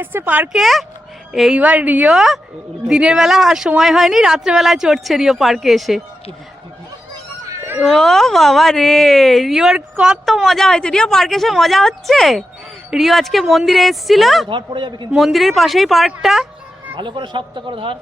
এসছে পার্কে। এইবার রিও দিনের বেলা আর সময় হয়নি রাত্রেবেলায় চড়ছে রিও পার্কে এসে। ও বাবা রে রিওর কত মজা হয়েছে। রিও পার্কে এসে মজা হচ্ছে? রিও আজকে মন্দিরে এসেছিল। মন্দিরের পাশেই পার্কটা। ভালো করে শক্ত করে ধর।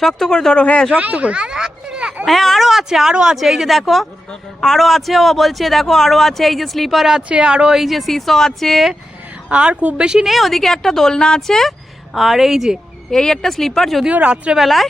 শক্ত করে ধরো হ্যাঁ শক্ত করে। হ্যাঁ আরও আছে আরও আছে এই যে দেখো আরও আছে ও বলছে দেখো আরও আছে এই যে স্লিপার আছে আরও এই যে সিসো আছে। আর খুব বেশি নেই ওদিকে একটা দোলনা আছে। আর এই যে এই একটা স্লিপার যদিও রাত্রেবেলায়।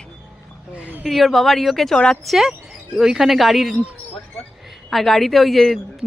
রিওর বাবা রিওকে চড়াচ্ছে ওইখানে গাড়ির আর গাড়িতে ওই যে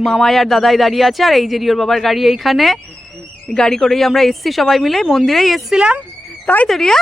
মামাই আর দাদাই দাঁড়িয়ে আছে আর এই যে রিওর বাবার গাড়ি এইখানে। গাড়ি করেই আমরা এসছি সবাই মিলে মন্দিরেই এসছিলাম। তাই তো রিয়া?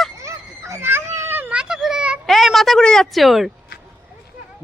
এই মাথা ঘুরে যাচ্ছে ওর।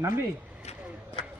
নামবি?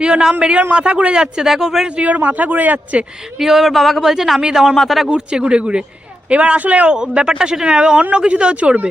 রিও নামবে রিওর মাথা ঘুরে যাচ্ছে। দেখো ফ্রেন্ডস রিওর মাথা ঘুরে যাচ্ছে। রিও এবার বাবাকে বলছে, নামিয়ে দাও, আমার মাথাটা ঘুরছে ঘুরে ঘুরে। এবার আসলে ব্যাপারটা সেটা নেবে অন্য কিছুতেও চড়বে।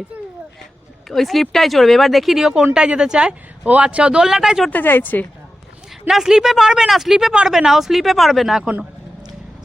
ওই স্লিপটাই চড়বে। এবার দেখি রিও কোনটায় যেতে চায়। ও আচ্ছা ও দোলনাটায় চড়তে চাইছে। না স্লিপে পারবে না স্লিপে পারবে না, ও স্লিপে পারবে না এখনও।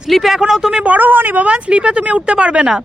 স্লিপে এখনও তুমি বড় হওনি, বাবা স্লিপে তুমি উঠতে পারবে না।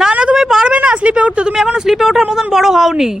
না না, তুমি পারবে না স্লিপে উঠতে। তুমি এখনও স্লিপে ওঠার মতন বড় হওনি।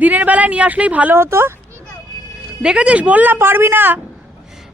দিনের বেলায় নিয়ে আসলেই ভালো হতো। দেখেছিস? বললাম পারবি না।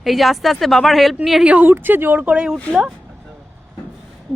এই যে আস্তে আস্তে বাবার হেল্প নিয়ে রিও উঠছে, জোর করেই উঠল।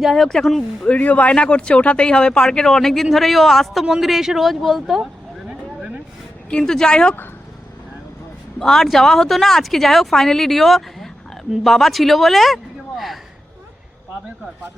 যাই হোক, এখন রিও বায়না করছে, ওঠাতেই হবে। পার্কের অনেক দিন ধরেই ও আস্ত মন্দিরে এসে রোজ বলতো। কিন্তু যাই হোক, আর যাওয়া হতো না। আজকে যাই হোক ফাইনালি রিও বাবা ছিল বলে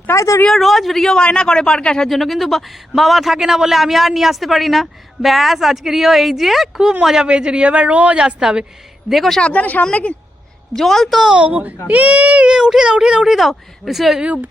তাই তো রিও রোজ রিও বায়না করে পার্কে আসার জন্য, কিন্তু বাবা থাকে না বলে আমি আর নিয়ে আসতে পারি না। ব্যাস, আজকে রিও এই যে খুব মজা পেয়েছে রিও, এবার রোজ আসতে হবে। দেখো সাবধানে, সামনে কি জল তো, ই উঠিয়ে দাও উঠিয়ে দাও উঠিয়ে দাও।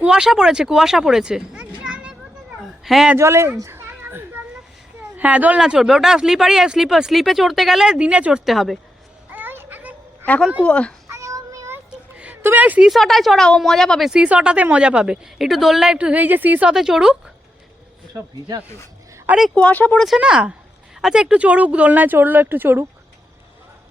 কুয়াশা পড়েছে কুয়াশা পড়েছে। হ্যাঁ জলে হ্যাঁ দোলনা চড়বে। ওটা স্লিপারই স্লিপার স্লিপে চড়তে গেলে দিনে চড়তে হবে। এখন কুয়া- তুমি ওই সিসটায় চড়াও ও মজা পাবে সিসটাতে মজা পাবে। একটু দোলনা একটু এই যে সিসতে চড়ুক। আরে কুয়াশা পড়েছে না? আচ্ছা একটু চড়ুক দোলনায় চড়লো একটু চড়ুক।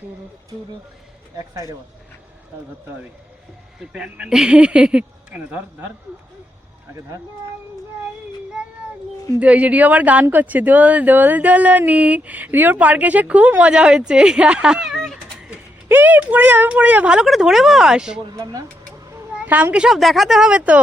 টুরু টুরু এক সাইডে বস ধরতে পারবি। তুই প্যান ম্যান এনে ধর ধর। আগে ধর। ওই যে রিও আবার গান করছে দোল দোল দোলনি। রিওর পার্কে এসে খুব মজা হয়েছে। এই পড়ে যাবে পড়ে যাবে ভালো করে ধরে বস। ঠামকে সব দেখাতে হবে তো।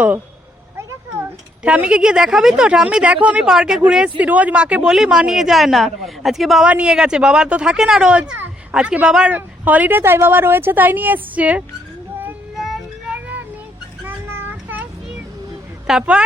ঠাম্মিকে গিয়ে দেখাবি তো? ঠাম্মি দেখো আমি পার্কে ঘুরে এসেছি। রোজ মাকে বলি মা নিয়ে যায় না। আজকে বাবা নিয়ে গেছে। বাবার তো থাকে না রোজ। আজকে বাবার হলিডে তাই বাবা রয়েছে তাই নিয়ে এসছে। তারপর?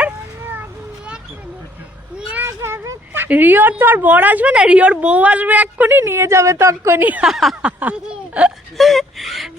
রিওর তো আর বর আসবে না রিওর বউ আসবে এক্ষুনি নিয়ে যাবে তক্ষুনি।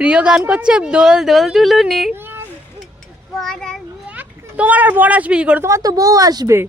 রিও গান করছে দোল দোল দুলুনি। তোমার আর বর আসবে কি করে? তোমার তো বউ আসবে।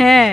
হ্যাঁ।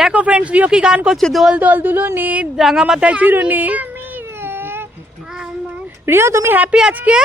দেখো ফ্রেন্ডস রিও কি গান করছে? দোল দোল দুলুনি রাঙা মাথায় চিরুনি। রিও তুমি হ্যাপি আজকে?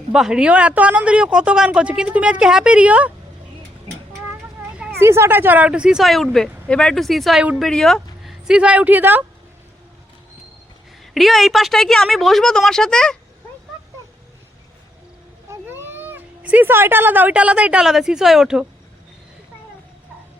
বাহ, রিও এত আনন্দ, রিও কত গান করছে। কিন্তু তুমি আজকে হ্যাপি রিও? সিসটায় চড়াও, একটু সিসয়ে উঠবে। এবার একটু সিসয়ে উঠবে, রিও। সিসয়ে উঠিয়ে দাও। রিও, এই পাশটায় কি আমি বসবো তোমার সাথে? সিসো এটা আলাদা, ওইটা আলাদা, এটা আলাদা। সিসয়ে ওঠো।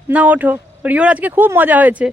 না, ওঠো। রিওর আজকে খুব মজা হয়েছে।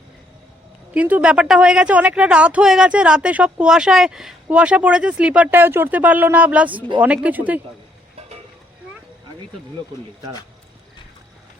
কিন্তু ব্যাপারটা হয়ে গেছে অনেকটা রাত হয়ে গেছে রাতে সব কুয়াশায় কুয়াশা পড়েছে স্লিপারটাও চড়তে পারল না প্লাস অনেক কিছুতেই।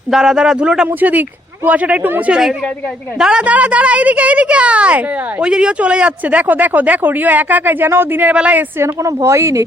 দাঁড়া। দাঁড়া ধুলোটা মুছে দিক কুয়াশাটা একটু মুছে দিক। দাঁড়া দাঁড়া দাঁড়া এইদিকে এইদিকে আয়। ওই যে রিও চলে যাচ্ছে দেখো দেখো দেখো রিও একা একাই যেন দিনের বেলায় এসছে যেন কোনো ভয়ই নেই।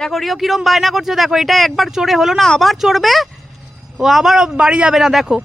দেখো রিও কিরম বায়না করছে দেখো এটা একবার চড়ে হলো না আবার চড়বে? ও আবার বাড়ি যাবে না দেখো।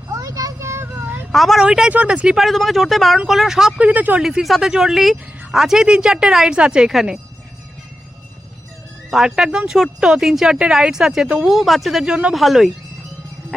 আবার ওইটাই চড়বে স্লিপারে তোমাকে চড়তে বারণ করল সব কিছুতে চড়লি সিসাতে চড়লি, আছেই তিন চারটে রাইডস আছে এখানে। পার্কটা একদম ছোট্ট, তিন চারটে রাইডস আছে তবু বাচ্চাদের জন্য ভালোই।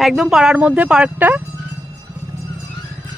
একদম পাড়ার মধ্যে পার্কটা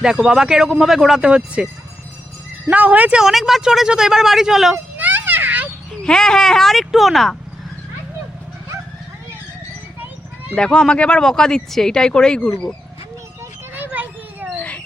দেখো, বাবাকে এরকমভাবে ঘোরাতে হচ্ছে। না, হয়েছে, অনেকবার চড়েছো তো, এবার বাড়ি চলো। হ্যাঁ হ্যাঁ হ্যাঁ আর একটুও না। দেখো, আমাকে এবার বকা দিচ্ছে, এটাই করেই ঘুরবো।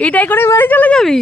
এটাই করে বাড়ি চলে যাবি?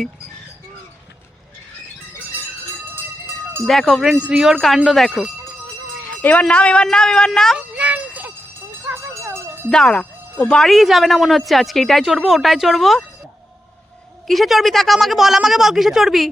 দেখো ফ্রেন্ডস রিওর কাণ্ড দেখো। এবার নাম এবার নাম এবার নাম। দাঁড়া, ও বাড়ি যাবে না মনে হচ্ছে আজকে। এটাই চড়বো, ওটাই চড়বো। কিসে চড়বি? তাকে আমাকে বল আমাকে বল কিসে চড়বি?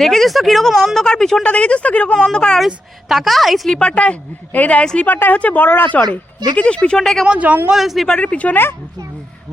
দেখেছিস তো কীরকম অন্ধকার? পিছনটা দেখেছিস তো কীরকম অন্ধকার? আর তাকা এই স্লিপারটায় এই দেখ স্লিপারটায় হচ্ছে বড়রা চড়ে। দেখেছিস পিছনটায় কেমন জঙ্গল? এই স্লিপারের পিছনে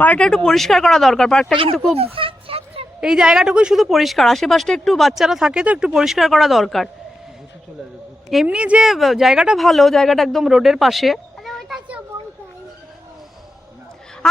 পার্কটা একটু পরিষ্কার করা দরকার। পার্কটা কিন্তু খুব এই জায়গাটুকুই শুধু পরিষ্কার। আশেপাশটা একটু বাচ্চারা থাকে তো একটু পরিষ্কার করা দরকার। এমনি যে জায়গাটা ভালো জায়গাটা একদম রোডের পাশে।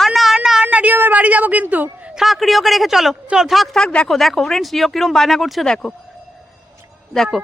আর না আর না আর না রিও বাড়ি যাব কিন্তু। থাক, রিওকে রেখে চলো। চল, থাক থাক, দেখো দেখো ফ্রেন্ডস রিও কিরম বায়না করছে, দেখো। দেখো,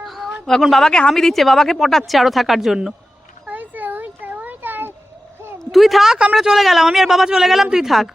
এখন বাবাকে হামি দিচ্ছে, বাবাকে পটাচ্ছে আরও থাকার জন্য। তুই থাক, আমরা চলে গেলাম, আমি আর বাবা চলে গেলাম, তুই থাক।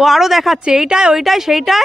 ও আরও দেখাচ্ছে, এইটাই, ওইটাই দে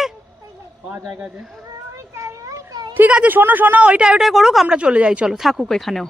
ঠিক আছে, শোনো শোনো, ওইটাই ওইটাই করুক, আমরা চলে যাই, চলো, থাকুক এখানেও।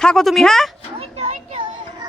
থাকো তুমি হ্যাঁ?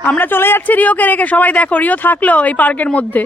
আমরা চলে যাচ্ছি রিওকে রেখে, সবাই দেখো, রিও থাকল এই পার্কের মধ্যে।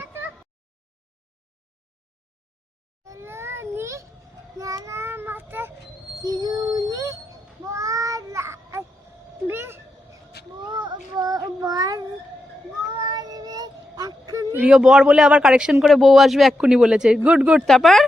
রিও বর বলে আবার কারেকশন করে বউ আসবে এক্ষুনি বলেছে। গুড গুড তারপর?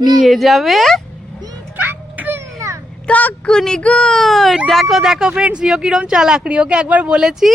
নিয়ে যাবে? তক্ষুনি গুড। দেখো দেখো ফ্রেন্ডস রিও কিরম চালাক। রিওকে একবার বলেছি।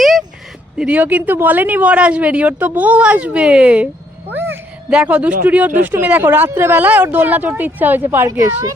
রিও কিন্তু বলেনি বর আসবে রিওর তো বউ আসবে। দেখো দুষ্টু রিওর দুষ্টুমি দেখো রাত্রেবেলায় ওর দোলনা চড়তে ইচ্ছা হয়েছে পার্কে এসে।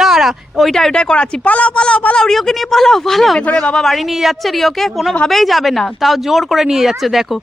দাঁড়া ওইটা ওইটাই করাচ্ছি। পালাও পালাও পালাও রিওকে নিয়ে পালাও পালাও। ভেতরে বাবা বাড়ি নিয়ে যাচ্ছে রিওকে কোনোভাবেই যাবে না। তাও জোর করে নিয়ে যাচ্ছে দেখো।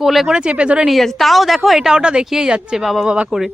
কোলে করে চেপে ধরে নিয়ে যাচ্ছে। তাও দেখো এটা ওটা দেখিয়েই যাচ্ছে বাবা বাবা করে।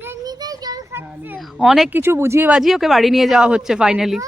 অনেক কিছু বুঝিয়ে বাজিয়ে ওকে বাড়ি নিয়ে যাওয়া হচ্ছে ফাইনালি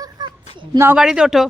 নাও গাড়িতে ওঠো।